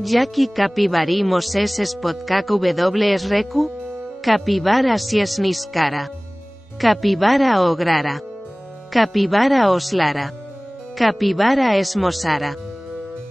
Jaki capibari moses spodkak w reku? Capibara si es niskara. Capibara ograra. Capibara oslara. Capibara es mosara.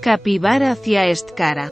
Capibara cia estkara.